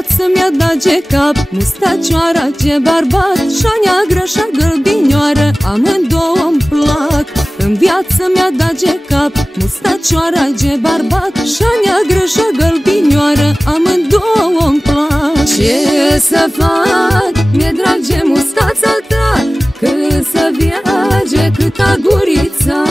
viață mi-a dat ce cap. Mustacioara ce barbat Și-a neagră și-a gălbinioară. Amândouă-mi plac În viață mi-a dat ce cap. Mustacioara ce barbat Și-a neagră și-a gălbinioară. Amândouă-mi plac. Ce să fac? Mi-e drag ce mustața ta Cât să viage câta gurița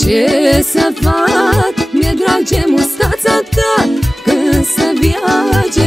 Ce să fac? Mi-e drag ce mustața ta Când să viage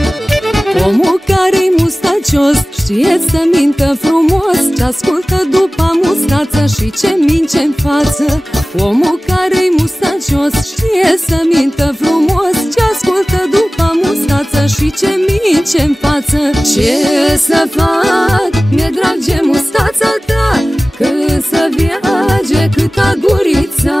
Omul care-i mustacios Știe să mintă frumos Ce ascultă după mustață Și ce mince în față Omul care-i mustacios Știe să mintă frumos Ce ascultă după mustață Și ce mince în față Ce să fac? Mi-e drag ce mustața ta Cât să viage câta gurița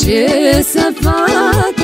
Ce să fac?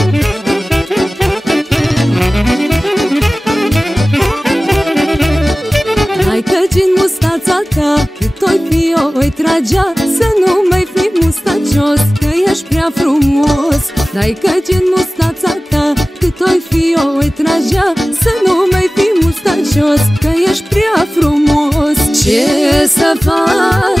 Mustața ta Cât oi fi o oi tragea. Să nu mai fi mustacios Că ești prea frumos. Dai că din mustața ta Cât oi fi o oi tragea. Să nu mai fi mustacios Că ești prea frumos. Ce să fac?